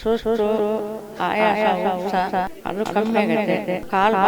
ಸುಸ್ತು ಆಯಾಸ ಉತ್ಸಾಹ ಅದು ಕಮ್ಮಿ ಆಗುತ್ತೆ. ಕಾಲು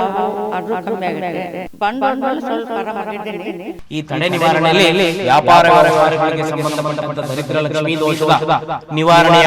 ಅದು ಕಮ್ಮಿ ಆಗುತ್ತೆ. ಬಂಡವಾಳ ಸ್ವಲ್ಪ ಆರಾಮಾಗಿದ್ದೀನಿ ಈ ತಡೆ ನಿವಾರಣೆಯಲ್ಲಿ ವ್ಯಾಪಾರ ವ್ಯವಹಾರಗಳಿಗೆ ಸಂಬಂಧಪಟ್ಟಂತ ದರಿದ್ರ ಲಕ್ಷ್ಮೀ ದೋಷದ ನಿವಾರಣೆಯ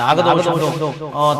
ನಾಗದೋಷವನ್ನು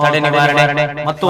ತಡೆ ನಿವಾರಣೆ. ಮತ್ತು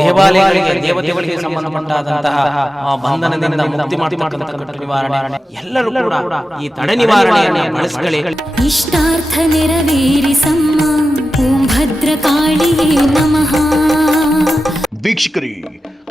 ದೇವಾಲಯಗಳಿಗೆ ದೇವತೆಗಳಿಗೆ ಸಂಬಂಧಪಟ್ಟಾದಂತಹ ಆ, ಬಂಧನದಿಂದ ಮುಕ್ತಿ ಮಾಡ್ತಕ್ಕಂಥ ನಿವಾರಣೆ. ಎಲ್ಲರೂ ಕೂಡ ಈ ತಡೆ ನಿವಾರಣೆಯನ್ನು ಬಳಸಿಕೊಳ್ಳಿ. ಇಷ್ಟಾರ್ಥ ನೆರವೇರಿಸಮ್ಮ ಭದ್ರಕಾಳಿಯೇ ನಮಃ. ವೀಕ್ಷಕರೇ,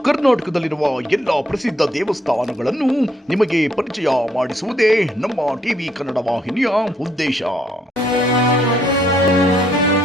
ಕರ್ನಾಟಕದಲ್ಲಿರುವ ಎಲ್ಲ ಪ್ರಸಿದ್ಧ ದೇವಸ್ಥಾನಗಳನ್ನು ನಿಮಗೆ ಪರಿಚಯ ಮಾಡಿಸುವುದೇ ನಮ್ಮ ಟಿವಿ ಕನ್ನಡ ವಾಹಿನಿಯ ಉದ್ದೇಶ.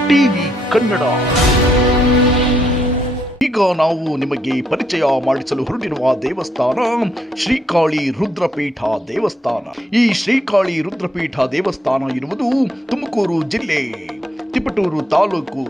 ಟಿವಿ ಕನ್ನಡ. ಈಗ ನಾವು ನಿಮಗೆ ಪರಿಚಯ ಮಾಡಿಸಲು ಹೊರಟಿರುವ ದೇವಸ್ಥಾನ ಶ್ರೀಕಾಳಿ ರುದ್ರಪೀಠ ದೇವಸ್ಥಾನ. ಈ ಶ್ರೀಕಾಳಿ ರುದ್ರಪೀಠ ದೇವಸ್ಥಾನ ಇರುವುದು ತುಮಕೂರು ಜಿಲ್ಲೆ. Tiptur taluk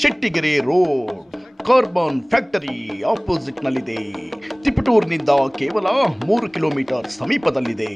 Shettigere road. Carbon factory opposite ನಲ್ಲಿದೆ. ತಿಪಟೂರಿನಿಂದ ಕೇವಲ ಮೂರು ಕಿಲೋಮೀಟರ್ ಸಮೀಪದಲ್ಲಿದೆ.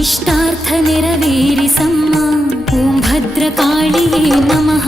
ಇಷ್ಟಾರ್ಥ ನೆರವೇರಿಸಮ್ಮ ಓಂ ಭದ್ರಕಾಳಿಯೇ ನಮಃ.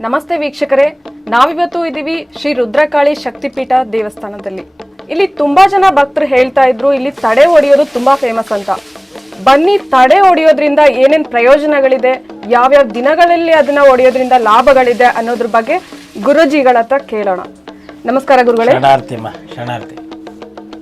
ನಮಸ್ತೆ ವೀಕ್ಷಕರೇ. ನಾವಿವತ್ತು ಇದ್ದೀವಿ ಶ್ರೀ ರುದ್ರಕಾಳಿ ಶಕ್ತಿಪೀಠ ದೇವಸ್ಥಾನದಲ್ಲಿ. ಇಲ್ಲಿ ತುಂಬಾ ಜನ ಭಕ್ತರು ಹೇಳ್ತಾ ಇದ್ರು ಇಲ್ಲಿ ತಡೆ ಹೊಡೆಯೋದು ತುಂಬಾ ಫೇಮಸ್ ಅಂತ. ಬನ್ನಿ ತಡೆ ಹೊಡೆಯೋದ್ರಿಂದ ಏನೇನ್ ಪ್ರಯೋಜನಗಳಿದೆ? ಯಾವ್ಯಾವ ದಿನಗಳಲ್ಲಿ ಅದನ್ನ ಒಡೆಯೋದ್ರಿಂದ ಲಾಭಗಳಿದೆ ಅನ್ನೋದ್ರ ಬಗ್ಗೆ ಗುರುಜಿಗಳ ಹತ್ರ ಕೇಳೋಣ. ನಮಸ್ಕಾರ ಗುರುಗಳೇ. ಶರಣಾರ್ಥಿ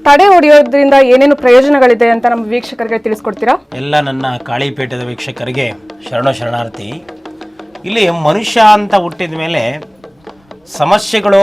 ತಡೆ ಹೊಡೆಯೋದ್ರಿಂದ ಏನೇನು ಪ್ರಯೋಜನಗಳಿದೆ ಅಂತ ನಮ್ಮ ವೀಕ್ಷಕರಿಗೆ ತಿಳಿಸ್ಕೊಡ್ತೀರಾ? ಎಲ್ಲ ನನ್ನ ಕಾಳಿಪೇಟದ ವೀಕ್ಷಕರಿಗೆ ಶರಣ ಶರಣಾರ್ಥಿ. ಇಲ್ಲಿ ಮನುಷ್ಯ ಅಂತ ಹುಟ್ಟಿದ ಮೇಲೆ ಸಮಸ್ಯೆಗಳು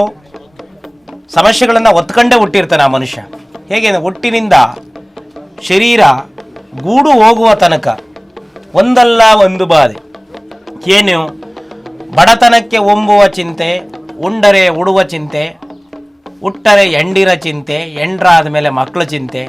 ಸಮಸ್ಯೆಗಳನ್ನು ಒತ್ಕೊಂಡೇ ಹುಟ್ಟಿರ್ತಾನೆ ಆ ಮನುಷ್ಯ. ಹೇಗೆ ಹುಟ್ಟಿನಿಂದ ಶರೀರ ಗೂಡು ಹೋಗುವ ತನಕ ಒಂದಲ್ಲ ಒಂದು ಬಾಧೆ ಏನು ಬಡತನಕ್ಕೆ ಒಂಬುವ ಚಿಂತೆ, ಉಂಡರೆ ಉಡುವ ಚಿಂತೆ ಹುಟ್ಟರೆ ಎಂಡಿರ ಚಿಂತೆ, ಎಂಡ್ರಾದ ಮೇಲೆ ಮಕ್ಕಳ ಚಿಂತೆ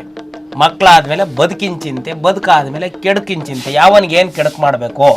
ಮಕ್ಕಳಾದ ಮೇಲೆ ಬದುಕಿನ ಚಿಂತೆ, ಬದುಕಾದ ಮೇಲೆ ಕೆಡುಕಿನ ಚಿಂತೆ. ಯಾವನಿಗೆ ಏನು ಕೆಡುಕು ಮಾಡಬೇಕು?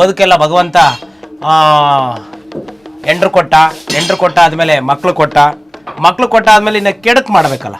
ಬದುಕೆಲ್ಲ ಭಗವಂತ ಎಂಡ್ರು ಕೊಟ್ಟ ಎಂಡ್ರು ಕೊಟ್ಟ ಆದಮೇಲೆ ಮಕ್ಕಳು ಕೊಟ್ಟ ಮಕ್ಕಳು ಕೊಟ್ಟ ಆದಮೇಲೆ ಇನ್ನು ಕೆಡಕು ಮಾಡಬೇಕಲ್ಲ.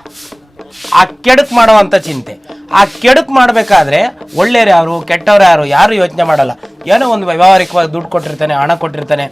ಆ ಕೆಡಕು ಮಾಡುವಂಥ ಚಿಂತೆ. ಆ ಕೆಡುಕು ಮಾಡಬೇಕಾದ್ರೆ ಒಳ್ಳೆಯವ್ರು ಯಾರು, ಕೆಟ್ಟವ್ರು ಯಾರು ಯಾರು ಯೋಚನೆ ಮಾಡಲ್ಲ. ಏನೋ ಒಂದು ವ್ಯವಹಾರಿಕವಾಗಿ ದುಡ್ಡು ಕೊಟ್ಟಿರ್ತಾನೆ, ಹಣ ಕೊಟ್ಟಿರ್ತಾನೆ,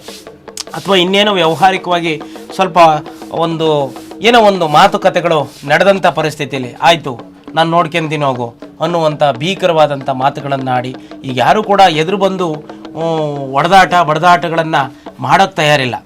ಅಥವಾ ಇನ್ನೇನೋ ವ್ಯಾವಹಾರಿಕವಾಗಿ ಸ್ವಲ್ಪ ಒಂದು, ಏನೋ ಒಂದು ಮಾತುಕತೆಗಳು ನಡೆದಂಥ ಪರಿಸ್ಥಿತಿಯಲ್ಲಿ ಆಯಿತು, ನಾನು ನೋಡ್ಕೊಂತೀನಿ ಹೋಗು ಅನ್ನುವಂಥ ಭೀಕರವಾದಂಥ ಮಾತುಗಳನ್ನು ಆಡಿ ಈಗ ಯಾರೂ ಕೂಡ ಎದುರು ಬಂದು ಒಡೆದಾಟ, ಬಡದಾಟಗಳನ್ನು ಮಾಡೋಕ್ಕೆ ತಯಾರಿಲ್ಲ.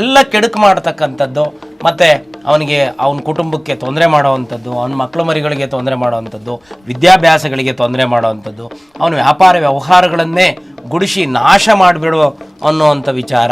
ಎಲ್ಲ ಕೆಡುಕು ಮಾಡತಕ್ಕಂಥದ್ದು, ಮತ್ತು ಅವನಿಗೆ, ಅವನ ಕುಟುಂಬಕ್ಕೆ ತೊಂದರೆ ಮಾಡುವಂಥದ್ದು, ಅವನ ಮಕ್ಕಳು ಮರಿಗಳಿಗೆ ತೊಂದರೆ ಮಾಡುವಂಥದ್ದು, ವಿದ್ಯಾಭ್ಯಾಸಗಳಿಗೆ ತೊಂದರೆ ಮಾಡುವಂಥದ್ದು, ಅವನ ವ್ಯಾಪಾರ ವ್ಯವಹಾರಗಳನ್ನೇ ಗುಡಿಸಿ ನಾಶ ಮಾಡಿಬಿಡುವ ಅನ್ನುವಂಥ ವಿಚಾರ.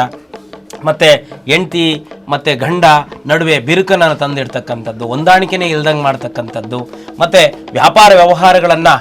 ಮತ್ತು ಹೆಂಡ್ತಿ, ಮತ್ತು ಗಂಡ ನಡುವೆ ಬಿರುಕನ್ನು ತಂದಿಡ್ತಕ್ಕಂಥದ್ದು, ಹೊಂದಾಣಿಕೆನೇ ಇಲ್ದಂಗೆ ಮಾಡ್ತಕ್ಕಂಥದ್ದು, ಮತ್ತು ವ್ಯಾಪಾರ ವ್ಯವಹಾರಗಳನ್ನು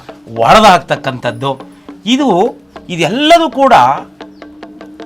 ಒಡೆದು ಹಾಕ್ತಕ್ಕಂಥದ್ದು ಇದು, ಇದೆಲ್ಲದೂ ಕೂಡ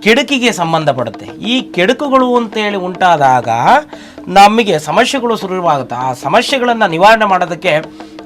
ಕೆಡುಕಿಗೆ ಸಂಬಂಧಪಡುತ್ತೆ. ಈ ಕೆಡುಕುಗಳು ಅಂತೇಳಿ ಉಂಟಾದಾಗ ನಮಗೆ ಸಮಸ್ಯೆಗಳು ಶುರುವಾಗುತ್ತೆ. ಆ ಸಮಸ್ಯೆಗಳನ್ನು ನಿವಾರಣೆ ಮಾಡೋದಕ್ಕೆ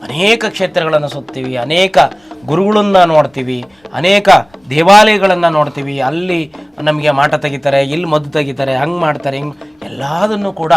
ಅನೇಕ ಕ್ಷೇತ್ರಗಳನ್ನು ಸುತ್ತೀವಿ, ಅನೇಕ ಗುರುಗಳನ್ನು ನೋಡ್ತೀವಿ, ಅನೇಕ ದೇವಾಲಯಗಳನ್ನು ನೋಡ್ತೀವಿ. ಅಲ್ಲಿ ನಮಗೆ ಮಾಟ ತೆಗಿತಾರೆ, ಇಲ್ಲಿ ಮದ್ದು ತೆಗಿತಾರೆ, ಹಂಗೆ ಮಾಡ್ತಾರೆ, ಹಿಂಗೆ ಎಲ್ಲದನ್ನು ಕೂಡ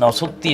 ನಾವು ಸುತ್ತಿ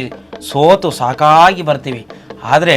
ಸೋತು ಸಾಕಾಗಿ ಬರ್ತೀವಿ. ಆದರೆ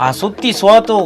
ಆ ಸುತ್ತಿ ಸೋತು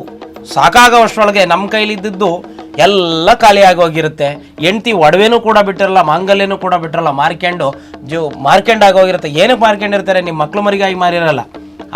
ಸಾಕಾಗೋವಷ್ಟರೊಳಗೆ ನಮ್ಮ ಕೈಲಿದ್ದದ್ದು ಎಲ್ಲ ಖಾಲಿಯಾಗಿ ಹೋಗಿರುತ್ತೆ. ಹೆಂಡ್ತಿ ಒಡವೆನೂ ಕೂಡ ಬಿಟ್ಟಿರಲ್ಲ, ಮಾಂಗಲ್ಯನೂ ಕೂಡ ಬಿಟ್ಟಿರಲ್ಲ ಮಾರ್ಕೆಂಡು ಜೋ ಮಾರ್ಕೆಂಡ್ ಆಗೋಗಿರುತ್ತೆ ಏನಕ್ಕೆ ಮಾರ್ಕೆಂಡಿರ್ತಾರೆ ನಿಮ್ಮ ಮಕ್ಳು ಮರಿಗಾಗಿ ಮಾರಿರಲ್ಲ.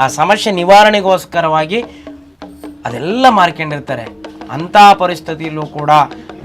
ಆ ಸಮಸ್ಯೆ ನಿವಾರಣೆಗೋಸ್ಕರವಾಗಿ ಅದೆಲ್ಲ ಮಾರ್ಕೆಂಡಿರ್ತಾರೆ ಅಂಥ ಪರಿಸ್ಥಿತಿಯಲ್ಲೂ ಕೂಡ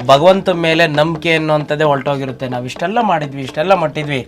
ಭಗವಂತ ಮೇಲೆ ನಂಬಿಕೆ ಅನ್ನುವಂಥದ್ದೇ ಹೊರಟೋಗಿರುತ್ತೆ. ನಾವು ಇಷ್ಟೆಲ್ಲ ಮಾಡಿದ್ವಿ, ಇಷ್ಟೆಲ್ಲ ಮಟ್ಟಿದ್ವಿ.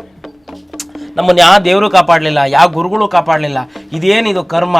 ನಮ್ಮನ್ನು ಯಾವ ದೇವರು ಕಾಪಾಡಲಿಲ್ಲ ಯಾವ ಗುರುಗಳು ಕಾಪಾಡಲಿಲ್ಲ, ಇದೇನಿದು ಕರ್ಮ,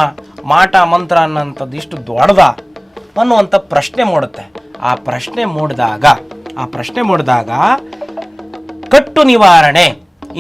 ಮಾಟ, ಮಂತ್ರ ಅನ್ನೋಂಥದ್ದು ಇಷ್ಟು ದೊಡ್ಡದ ಅನ್ನುವಂಥ ಪ್ರಶ್ನೆ ಮೂಡುತ್ತೆ. ಆ ಪ್ರಶ್ನೆ ಮೂಡಿದಾಗ, ಆ ಪ್ರಶ್ನೆ ಮೂಡಿದಾಗ, ಕಟ್ಟು ನಿವಾರಣೆ,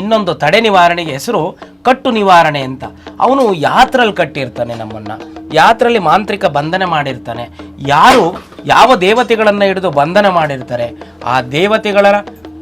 ಇನ್ನೊಂದು ತಡೆ ನಿವಾರಣೆಗೆ ಹೆಸರು ಕಟ್ಟು ನಿವಾರಣೆ ಅಂತ. ಅವನು ಯಾತ್ರಲ್ಲಿ ಕಟ್ಟಿರ್ತಾನೆ ನಮ್ಮನ್ನ ಯಾತ್ರಲ್ಲಿ ಮಾಂತ್ರಿಕ ಬಂಧನ ಮಾಡಿರ್ತಾನೆ. ಯಾರು, ಯಾವ ದೇವತೆಗಳನ್ನು ಹಿಡಿದು ಬಂಧನ ಮಾಡಿರ್ತಾರೆ, ಆ ದೇವತೆಗಳ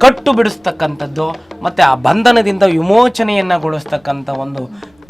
ಕಟ್ಟು ಬಿಡಿಸ್ತಕ್ಕಂಥದ್ದು, ಮತ್ತು ಆ ಬಂಧನದಿಂದ ವಿಮೋಚನೆಯನ್ನು ಗೊಳಿಸ್ತಕ್ಕಂಥ ಒಂದು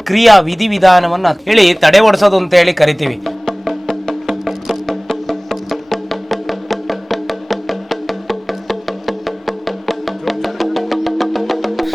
ಕ್ರಿಯಾ ವಿಧಿವಿಧಾನವನ್ನು ಹೇಳಿ ತಡೆ ಓಡಿಸೋದು ಅಂತ ಹೇಳಿ ಕರಿತೀವಿ.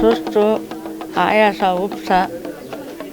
ಸುಸ್ತು ಆಯಾಸ, ಉಪ್ಸ,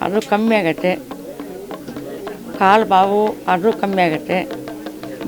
ಅದು ಕಮ್ಮಿ ಆಗುತ್ತೆ. ಕಾಲು ಬಾವು ಅದು ಕಮ್ಮಿ ಆಗುತ್ತೆ.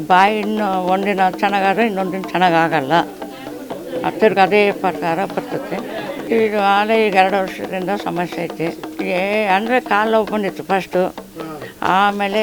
ಬಾಯಿ ಇನ್ನು ಒಂದಿನ ಚೆನ್ನಾಗಾದ್ರೆ ಇನ್ನೊಂದು ದಿನ ಚೆನ್ನಾಗಾಗಲ್ಲ. ತಿರ್ಗಿ ಅದೇ ಪ್ರಕಾರ ಬರ್ತದೆ. ಇದು ಆಲೆ ಈಗ ಎರಡು ವರ್ಷದಿಂದ ಸಮಸ್ಯೆ ಐತೆ. ಏ, ಅಂದರೆ ಕಾಲು ನೋವು ಬಂದಿತ್ತು ಫಸ್ಟು ಆಮೇಲೆ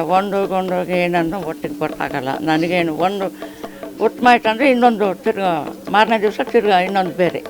ಒಂದು ಗೊಂಡೋಗಿ ಏನನ್ನು ಒಟ್ಟಿಗೆ ಗೊತ್ತಾಗಲ್ಲ. ನನಗೇನು ಒಂದು ಉತ್ತಮಾಯ್ತಂದ್ರೆ ಇನ್ನೊಂದು ತಿರ್ಗ, ಮಾರನೇ ದಿವಸ ತಿರ್ಗ ಇನ್ನೊಂದು ಬೇರೆ.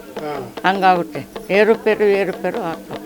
ಹಂಗಾಗುತ್ತೆ. ಏರುಪೇರು ಏರುಪೇರು ಆಗ್ತವೆ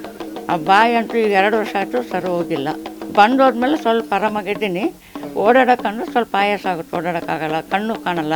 ಆ ಬಾಯಿ ಅಂತೂ ಈಗ ಎರಡು ವರ್ಷ ಆಯಿತು ಸರಿ ಹೋಗಿಲ್ಲ. ಬಂದೋದ್ಮೇಲೆ ಸ್ವಲ್ಪ ಆರಾಮಾಗಿದ್ದೀನಿ. ಓಡಾಡೋಕ್ಕಂದ್ರೆ ಸ್ವಲ್ಪ ಆಯಾಸ ಆಗುತ್ತೆ, ಓಡಾಡೋಕ್ಕಾಗಲ್ಲ. ಕಣ್ಣು ಕಾಣಲ್ಲ.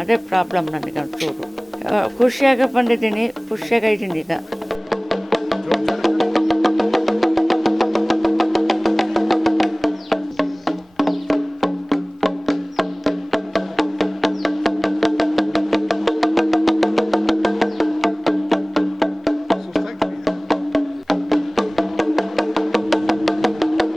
ಅದೇ ಪ್ರಾಬ್ಲಮ್ ನನಗೆ ಒಂಚೂರು ಖುಷಿಯಾಗಿ ಬಂದಿದ್ದೀನಿ, ಖುಷಿಯಾಗಿ ಇದ್ದೀನಿ ಈಗ.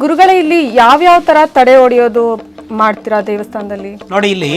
ಗುರುಗಳೇ ಇಲ್ಲಿ ಯಾವ್ಯಾವ ತರ ತಡೆ ಹೊಡೆಯೋದು ಮಾಡ್ತೀರಾ ದೇವಸ್ಥಾನದಲ್ಲಿ? ನೋಡಿ ಇಲ್ಲಿ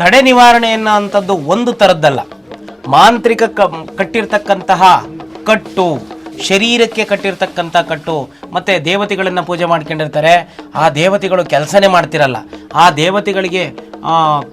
ತಡೆ ನಿವಾರಣೆಯನ್ನ ಅಂತದ್ದು ಒಂದು ಥರದ್ದಲ್ಲ ಮಾಂತ್ರಿಕ ಕಟ್ಟಿರ್ತಕ್ಕಂತಹ ಕಟ್ಟು, ಶರೀರಕ್ಕೆ ಕಟ್ಟಿರ್ತಕ್ಕಂಥ ಕಟ್ಟು, ಮತ್ತೆ ದೇವತೆಗಳನ್ನು ಪೂಜೆ ಮಾಡ್ಕೊಂಡಿರ್ತಾರೆ. ಆ ದೇವತೆಗಳು ಕೆಲಸನೇ ಮಾಡ್ತಿರಲ್ಲ. ಆ ದೇವತೆಗಳಿಗೆ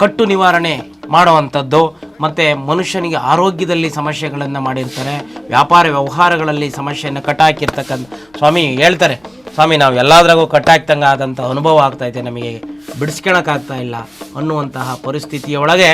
ಕಟ್ಟು ನಿವಾರಣೆ ಮಾಡುವಂಥದ್ದು. ಮತ್ತು ಮನುಷ್ಯನಿಗೆ ಆರೋಗ್ಯದಲ್ಲಿ ಸಮಸ್ಯೆಗಳನ್ನು ಮಾಡಿರ್ತಾರೆ. ವ್ಯಾಪಾರ ವ್ಯವಹಾರಗಳಲ್ಲಿ ಸಮಸ್ಯೆಯನ್ನು ಕಟ್ಟಾಕಿರ್ತಕ್ಕಂಥ ಸ್ವಾಮಿ ಹೇಳ್ತಾರೆ. ಸ್ವಾಮಿ, ನಾವು ಎಲ್ಲಾದ್ರಾಗೂ ಕಟ್ಟಾಕ್ತಂಗೆ ಆದಂಥ ಅನುಭವ ಆಗ್ತೈತೆ ನಮಗೆ. ಬಿಡಿಸ್ಕೊಳಕ್ಕಾಗ್ತಾ ಇಲ್ಲ ಅನ್ನುವಂತಹ ಪರಿಸ್ಥಿತಿಯೊಳಗೆ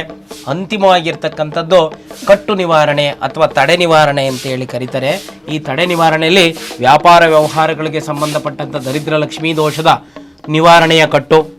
ಅಂತಿಮವಾಗಿರ್ತಕ್ಕಂಥದ್ದು ಕಟ್ಟು ನಿವಾರಣೆ ಅಥವಾ ತಡೆ ನಿವಾರಣೆ ಅಂತ ಹೇಳಿ ಕರೀತಾರೆ. ಈ ತಡೆ ನಿವಾರಣೆಯಲ್ಲಿ ವ್ಯಾಪಾರ ವ್ಯವಹಾರಗಳಿಗೆ ಸಂಬಂಧಪಟ್ಟಂಥ ದರಿದ್ರ ಲಕ್ಷ್ಮೀ ದೋಷದ ನಿವಾರಣೆಯ ಕಟ್ಟು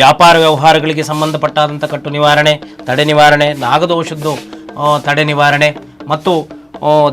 ವ್ಯಾಪಾರ ವ್ಯವಹಾರಗಳಿಗೆ ಸಂಬಂಧಪಟ್ಟಾದಂಥ ಕಟ್ಟು ನಿವಾರಣೆ, ತಡೆ ನಿವಾರಣೆ, ನಾಗದೋಷದ್ದು ತಡೆ ನಿವಾರಣೆ ಮತ್ತು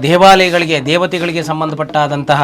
ದೇವಾಲಯಗಳಿಗೆ, ದೇವತೆಗಳಿಗೆ ಸಂಬಂಧಪಟ್ಟಾದಂತಹ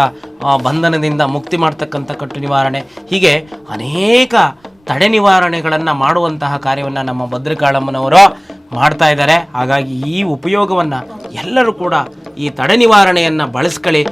ಬಂಧನದಿಂದ ಮುಕ್ತಿ ಮಾಡ್ತಕ್ಕಂಥ ಕಟ್ಟು ನಿವಾರಣೆ. ಹೀಗೆ ಅನೇಕ ತಡೆ ನಿವಾರಣೆಗಳನ್ನು ಮಾಡುವಂತಹ ಕಾರ್ಯವನ್ನು ನಮ್ಮ ಭದ್ರಕಾಳಮ್ಮನವರು ಮಾಡ್ತಾ ಇದ್ದಾರೆ. ಹಾಗಾಗಿ ಈ ಉಪಯೋಗವನ್ನು ಎಲ್ಲರೂ ಕೂಡ ಈ ತಡೆ ನಿವಾರಣೆಯನ್ನು ಬಳಸ್ಕೊಳ್ಳಿ.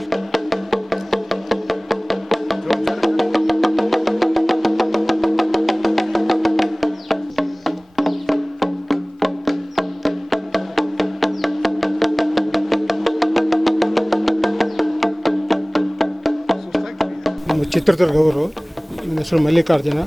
ಹೆಸರು ಮಲ್ಲಿಕಾರ್ಜುನ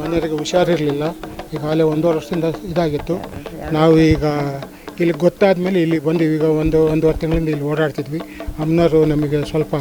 ಮನೆಯವರಿಗೆ ಹುಷಾರಿರಲಿಲ್ಲ. ಈಗಾಗಲೇ ಒಂದೂವರೆ ವರ್ಷದಿಂದ ಇದಾಗಿತ್ತು. ನಾವು ಈಗ ಇಲ್ಲಿ ಗೊತ್ತಾದ ಮೇಲೆ ಇಲ್ಲಿ ಬಂದೀವಿ. ಈಗ ಒಂದು, ಒಂದೂವರೆ ತಿಂಗಳಿಂದ ಇಲ್ಲಿ ಓಡಾಡ್ತಿದ್ವಿ. ಅಮ್ಮನವರು ನಮಗೆ ಸ್ವಲ್ಪ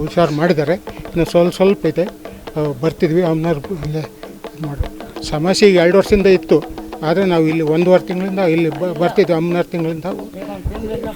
ಹುಷಾರು ಮಾಡಿದ್ದಾರೆ. ಇನ್ನು ಸ್ವಲ್ಪ ಸ್ವಲ್ಪ ಇದೆ. ಬರ್ತಿದ್ವಿ. ಅಮ್ಮನವ್ರು ಇಲ್ಲೇ ಇದು ಮಾಡಿ, ಸಮಸ್ಯೆ ಈಗ ಎರಡು ವರ್ಷದಿಂದ ಇತ್ತು. ಆದರೆ ನಾವು ಇಲ್ಲಿ ಒಂದೂವರೆ ತಿಂಗಳಿಂದ ಇಲ್ಲಿ ಬರ್ತಿದ್ವಿ. ಅಮ್ಮನವ್ರ ತಿಂಗಳಿಂದ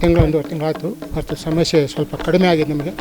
ತಿಂಗಳು ಒಂದೂವರೆ ತಿಂಗಳಾಯಿತು. ಮತ್ತು ಸಮಸ್ಯೆ ಸ್ವಲ್ಪ ಕಡಿಮೆ ಆಗಿದೆ ನಮಗೆ.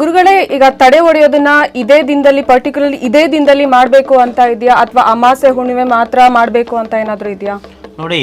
ಗುರುಗಳೇ, ಈಗ ತಡೆ ಒಡೆಯೋದನ್ನ ಇದೇ ದಿನದಲ್ಲಿ ಪರ್ಟಿಕ್ಯುಲರ್ಲಿ ಇದೇ ದಿನದಲ್ಲಿ ಮಾಡಬೇಕು ಅಂತ ಇದೆಯಾ? ಅಥವಾ ಅಮಾಸೆ ಹುಣ್ಣಿಮೆ ಮಾತ್ರ ಮಾಡಬೇಕು ಅಂತ ಏನಾದರೂ ಇದೆಯಾ? ನೋಡಿ,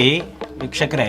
ವೀಕ್ಷಕರೇ,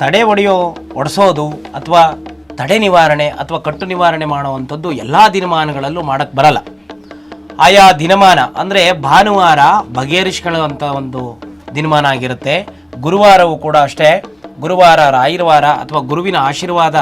ತಡೆ ಒಡೆಯೋ ಒಡಿಸೋದು ಅಥವಾ ತಡೆ ನಿವಾರಣೆ ಅಥವಾ ಕಟ್ಟು ನಿವಾರಣೆ ಮಾಡುವಂಥದ್ದು ಎಲ್ಲ ದಿನಮಾನಗಳಲ್ಲೂ ಮಾಡಕ್ಕೆ ಬರಲ್ಲ. ಆಯಾ ದಿನಮಾನ, ಅಂದರೆ ಭಾನುವಾರ ಬಗೆಹರಿಸ್ಕೊಳ್ಳುವಂಥ ಒಂದು ದಿನಮಾನ ಆಗಿರುತ್ತೆ. ಗುರುವಾರವೂ ಕೂಡ ಅಷ್ಟೇ. ಗುರುವಾರ ರಾಯರವಾರ ಅಥವಾ ಗುರುವಿನ ಆಶೀರ್ವಾದ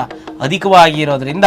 ಅಧಿಕವಾಗಿ ಇರೋದ್ರಿಂದ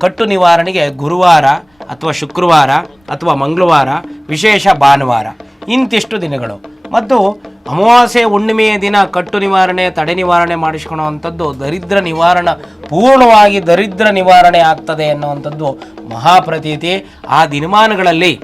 ಕಟ್ಟು ನಿವಾರಣೆಗೆ ಗುರುವಾರ ಅಥವಾ ಶುಕ್ರವಾರ ಅಥವಾ ಮಂಗಳವಾರ, ವಿಶೇಷ ಭಾನುವಾರ, ಇಂತಿಷ್ಟು ದಿನಗಳು. ಮತ್ತು ಅಮಾವಾಸ್ಯೆ ಹುಣ್ಣಿಮೆಯ ದಿನ ಕಟ್ಟು ನಿವಾರಣೆ, ತಡೆ ನಿವಾರಣೆ ಮಾಡಿಸ್ಕೊಳ್ಳುವಂಥದ್ದು ದರಿದ್ರ ನಿವಾರಣ, ಪೂರ್ಣವಾಗಿ ದರಿದ್ರ ನಿವಾರಣೆ ಆಗ್ತದೆ ಅನ್ನುವಂಥದ್ದು ಮಹಾಪ್ರತೀತಿ. ಆ ದಿನಮಾನಗಳಲ್ಲಿ,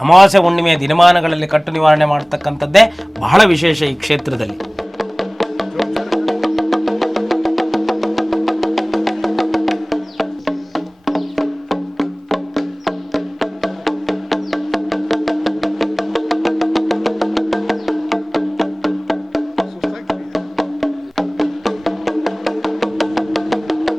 ಅಮಾವಾಸ್ಯೆ ಹುಣ್ಣಿಮೆಯ ದಿನಮಾನಗಳಲ್ಲಿ ಕಟ್ಟು ನಿವಾರಣೆ ಮಾಡ್ತಕ್ಕಂಥದ್ದೇ ಬಹಳ ವಿಶೇಷ ಈ ಕ್ಷೇತ್ರದಲ್ಲಿ.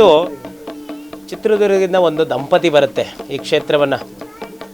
ಇವತ್ತು ಚಿತ್ರದುರ್ಗದಿಂದ ಒಂದು ದಂಪತಿ ಬರುತ್ತೆ ಈ ಕ್ಷೇತ್ರವನ್ನು.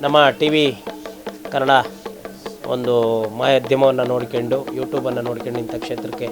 ನಮ್ಮ ಟಿ ವಿ ಕನ್ನಡ ಒಂದು ಮಾಧ್ಯಮವನ್ನು ನೋಡ್ಕೊಂಡು ಯೂಟ್ಯೂಬನ್ನು ನೋಡ್ಕೊಂಡು ಇಂಥ ಕ್ಷೇತ್ರಕ್ಕೆ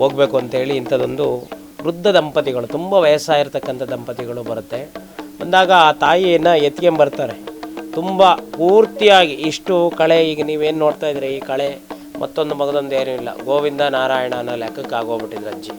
ಹೋಗಬೇಕು ಅಂತೇಳಿ ಇಂಥದ್ದೊಂದು ವೃದ್ಧ ದಂಪತಿಗಳು, ತುಂಬ ವಯಸ್ಸಾಗಿರ್ತಕ್ಕಂಥ ದಂಪತಿಗಳು ಬರುತ್ತೆ. ಬಂದಾಗ ಆ ತಾಯಿಯನ್ನು ಎತ್ಕೊಂಬರ್ತಾರೆ ತುಂಬ ಪೂರ್ತಿಯಾಗಿ ಇಷ್ಟು ಕಳೆ, ಈಗ ನೀವೇನು ನೋಡ್ತಾ ಇದ್ದೀರಿ ಈ ಕಳೆ? ಮತ್ತೊಂದು ಮಗದೊಂದು ಏನೂ ಇಲ್ಲ. ಗೋವಿಂದ ನಾರಾಯಣ ಅನ್ನೋ ಲೆಕ್ಕಕ್ಕೆ ಆಗೋಗ್ಬಿಟ್ಟಿದ್ರು ಅಜ್ಜಿ.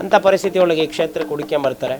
ಅಂಥ ಪರಿಸ್ಥಿತಿ ಒಳಗೆ ಈ ಕ್ಷೇತ್ರಕ್ಕೆ ಹುಡ್ಕೊಂಬರ್ತಾರೆ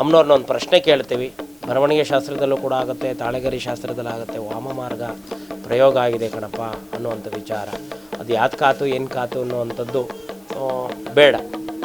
ಅಮ್ಮನವ್ರನ್ನ ಒಂದು ಪ್ರಶ್ನೆ ಕೇಳ್ತೀವಿ. ಬರವಣಿಗೆ ಶಾಸ್ತ್ರದಲ್ಲೂ ಕೂಡ ಆಗುತ್ತೆ, ತಾಳೆಗರಿ ಶಾಸ್ತ್ರದಲ್ಲೂ ಆಗುತ್ತೆ, ವಾಮ ಮಾರ್ಗ ಪ್ರಯೋಗ ಆಗಿದೆ ಕಣಪ್ಪ ಅನ್ನುವಂಥ ವಿಚಾರ. ಅದು ಯಾವ್ದು ಕಾತು, ಏನು ಕಾತು ಅನ್ನುವಂಥದ್ದು ಬೇಡ.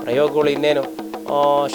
ಪ್ರಯೋಗಗಳು ಇನ್ನೇನು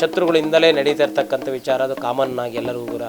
ಶತ್ರುಗಳಿಂದಲೇ ನಡೀತಾ ಇರ್ತಕ್ಕಂಥ ವಿಚಾರ, ಅದು ಕಾಮನ್ ಆಗಿ ಎಲ್ಲರಿಗೂ ಕೂಡ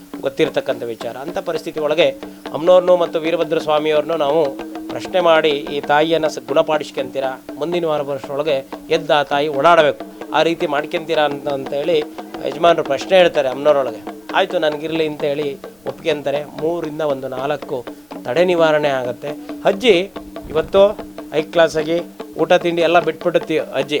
ಗೊತ್ತಿರ್ತಕ್ಕಂಥ ವಿಚಾರ. ಅಂಥ ಪರಿಸ್ಥಿತಿ ಒಳಗೆ ಅಮ್ಮನವ್ರನ್ನು ಮತ್ತು ವೀರಭದ್ರ ಸ್ವಾಮಿಯವ್ರನ್ನೂ ನಾವು ಪ್ರಶ್ನೆ ಮಾಡಿ ಈ ತಾಯಿಯನ್ನು ಗುಣಪಾಡಿಸ್ಕೊಂತೀರಾ? ಮುಂದಿನ ವಾರ ವರ್ಷದೊಳಗೆ ಎದ್ದು ಆ ತಾಯಿ ಓಡಾಡಬೇಕು. ಆ ರೀತಿ ಮಾಡ್ಕೊಂತೀರಾ ಅಂತ ಅಂತೇಳಿ ಯಜಮಾನರು ಪ್ರಶ್ನೆ ಹೇಳ್ತಾರೆ ಅಮ್ಮನವರೊಳಗೆ. ಆಯಿತು, ನನಗಿರಲಿ ಅಂತೇಳಿ ಒಪ್ಕೊಂತಾರೆ ಮೂರಿಂದ ಒಂದು ನಾಲ್ಕು ತಡೆ ನಿವಾರಣೆ ಆಗುತ್ತೆ. ಅಜ್ಜಿ, ಇವತ್ತು ಐ ಕ್ಲಾಸಾಗಿ ಊಟ, ತಿಂಡಿ ಎಲ್ಲ ಬಿಟ್ಬಿಡುತ್ತಿ ಅಜ್ಜಿ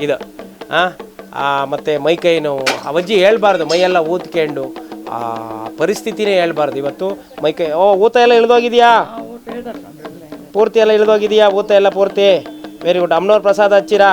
ಇದು. ಮತ್ತು ಮೈ ಕೈ ನೋವು. ಆ ಅಜ್ಜಿ ಹೇಳ್ಬಾರ್ದು ಮೈಯೆಲ್ಲ ಊದ್ಕೊಂಡು. ಆ, ಪರಿಸ್ಥಿತಿನೇ ಹೇಳ್ಬಾರ್ದು ಇವತ್ತು. ಮೈ ಕೈ, ಓ, ಊತ ಎಲ್ಲ ಇಳಿದೋಗಿದೆಯಾ? ಪೂರ್ತಿ ಎಲ್ಲ ಇಳಿದೋಗಿದೆಯಾ? ಊತ ಎಲ್ಲ ಪೂರ್ತಿ? ವೆರಿ ಗುಡ್ ಅಮ್ನೋರ್ ಪ್ರಸಾದ ಹಚ್ಚಿರಾ?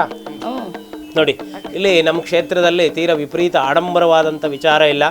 ನೋಡಿ ಇಲ್ಲಿ ನಮ್ಮ ಕ್ಷೇತ್ರದಲ್ಲಿ ತೀರ ವಿಪರೀತ ಆಡಂಬರವಾದಂಥ ವಿಚಾರ ಇಲ್ಲ.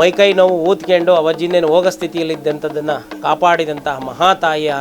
ಮೈಕೈ ನೋವು ಊದ್ಕೊಂಡು ಅವಜ್ಜಿನೇನು ಹೋಗೋ ಸ್ಥಿತಿಯಲ್ಲಿದ್ದಂಥದ್ದನ್ನು ಕಾಪಾಡಿದಂತಹ ಮಹಾತಾಯಿಯ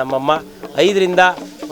ನಮ್ಮಮ್ಮ. ಐದರಿಂದ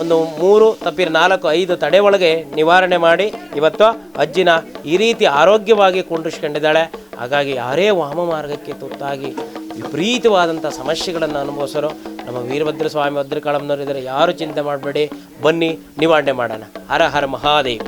ಒಂದು ಮೂರು ತಪ್ಪಿರ ನಾಲ್ಕು ಐದು ತಡೆ ಒಳಗೆ ನಿವಾರಣೆ ಮಾಡಿ ಇವತ್ತು ಅಜ್ಜಿನ ಈ ರೀತಿ ಆರೋಗ್ಯವಾಗಿ ಕುಂಡ್ರಿಸ್ಕೊಂಡಿದ್ದಾಳೆ. ಹಾಗಾಗಿ ಯಾರೇ ವಾಮ ಮಾರ್ಗಕ್ಕೆ ತುತ್ತಾಗಿ ವಿಪರೀತವಾದಂಥ ಸಮಸ್ಯೆಗಳನ್ನು ಅನುಭವಿಸೋರು. ನಮ್ಮ ವೀರಭದ್ರ ಸ್ವಾಮಿ ಭದ್ರಕಾಳಮ್ಮನವರಿದ್ದಾರೆ. ಯಾರು ಚಿಂತೆ ಮಾಡಬೇಡಿ. ಬನ್ನಿ ನಿವಾರಣೆ ಮಾಡೋಣ. ಹರ ಹರ ಮಹಾದೇವ್.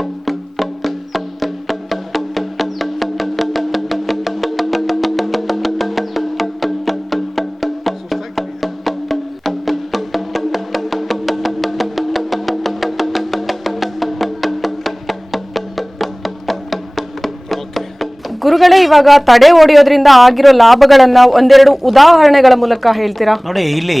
ಗುರುಗಳೇ, ಇವಾಗ ತಡೆ ಹೊಡೆಯೋದ್ರಿಂದ ಆಗಿರೋ ಲಾಭಗಳನ್ನ ಒಂದೆರಡು ಉದಾಹರಣೆಗಳ ಮೂಲಕ ಹೇಳ್ತೀರಾ? ನೋಡಿ, ಇಲ್ಲಿ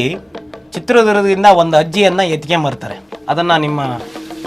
ಚಿತ್ರದುರ್ಗದಿಂದ ಒಂದು ಅಜ್ಜಿಯನ್ನು ಎತ್ಕೊಂಬರ್ತಾರೆ ಅದನ್ನು ನಿಮ್ಮ,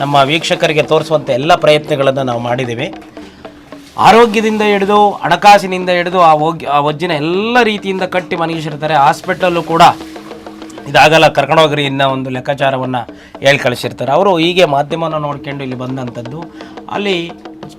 ನಮ್ಮ ವೀಕ್ಷಕರಿಗೆ ತೋರಿಸುವಂಥ ಎಲ್ಲ ಪ್ರಯತ್ನಗಳನ್ನು ನಾವು ಮಾಡಿದ್ದೇವೆ. ಆರೋಗ್ಯದಿಂದ ಹಿಡಿದು, ಹಣಕಾಸಿನಿಂದ ಹಿಡಿದು ಆ ಹೋಗಿ, ಆ ಅಜ್ಜಿನ ಎಲ್ಲ ರೀತಿಯಿಂದ ಕಟ್ಟಿ ಮನಗಿಸಿರ್ತಾರೆ. ಹಾಸ್ಪಿಟಲ್ಲು ಕೂಡ ಇದಾಗಲ್ಲ, ಕರ್ಕೊಂಡೋಗ್ರಿ ಇನ್ನೂ ಒಂದು ಲೆಕ್ಕಾಚಾರವನ್ನು ಹೇಳಿ ಕಳಿಸಿರ್ತಾರೆ ಅವರು ಹೀಗೆ ಮಾಧ್ಯಮನ ನೋಡ್ಕೊಂಡು ಇಲ್ಲಿ ಬಂದಂಥದ್ದು. ಅಲ್ಲಿ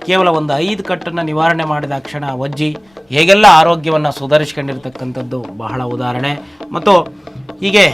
ಕೇವಲ ಒಂದು ಐದು ಕಟ್ಟನ್ನು ನಿವಾರಣೆ ಮಾಡಿದ ಕ್ಷಣ ವಜ್ಜಿ ಹೇಗೆಲ್ಲ ಆರೋಗ್ಯವನ್ನು ಸುಧಾರಿಸ್ಕೊಂಡಿರ್ತಕ್ಕಂಥದ್ದು ಬಹಳ ಉದಾಹರಣೆ. ಮತ್ತು ಹೀಗೆ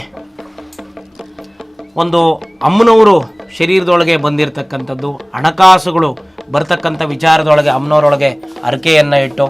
ಒಂದು ಅಮ್ಮನವರು ಶರೀರದೊಳಗೆ ಬಂದಿರತಕ್ಕಂಥದ್ದು, ಹಣಕಾಸುಗಳು ಬರ್ತಕ್ಕಂಥ ವಿಚಾರದೊಳಗೆ ಅಮ್ಮನವರೊಳಗೆ ಅರಕೆಯನ್ನು ಇಟ್ಟು,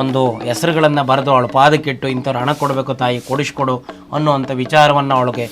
ಒಂದು ಹೆಸರುಗಳನ್ನು ಬರೆದು ಅವಳು ಪಾದಕ್ಕಿಟ್ಟು ಇಂಥವ್ರು ಹಣ ಕೊಡಬೇಕು ತಾಯಿ, ಕೊಡಿಸ್ಕೊಡು ಅನ್ನುವಂಥ ವಿಚಾರವನ್ನು ಅವಳಿಗೆ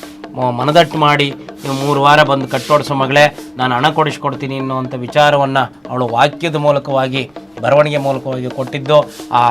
ಮನದಟ್ಟು ಮಾಡಿ ನೀವು ಮೂರು ವಾರ ಬಂದು ಕಟ್ಟೋಡಿಸೋ ಮಗಳೇ, ನಾನು ಹಣ ಕೊಡಿಸ್ಕೊಡ್ತೀನಿ ಅನ್ನುವಂಥ ವಿಚಾರವನ್ನು ಅವಳು ವಾಕ್ಯದ ಮೂಲಕವಾಗಿ, ಬರವಣಿಗೆ ಮೂಲಕವಾಗಿ ಕೊಟ್ಟಿದ್ದು. ಆ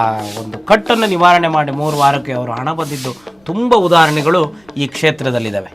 ಒಂದು ಕಟ್ಟನ್ನು ನಿವಾರಣೆ ಮಾಡಿ ಮೂರು ವಾರಕ್ಕೆ ಅವರು ಹಣ ಬಂದಿದ್ದು ತುಂಬ ಉದಾಹರಣೆಗಳು ಈ ಕ್ಷೇತ್ರದಲ್ಲಿದ್ದಾವೆ.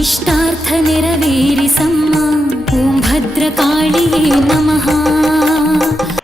ಇಷ್ಟಾರ್ಥ ನೆರವೇರಿಸಮ್ಮ, ಓಂ ಭದ್ರಕಾಳಿಯೇ ನಮಃ.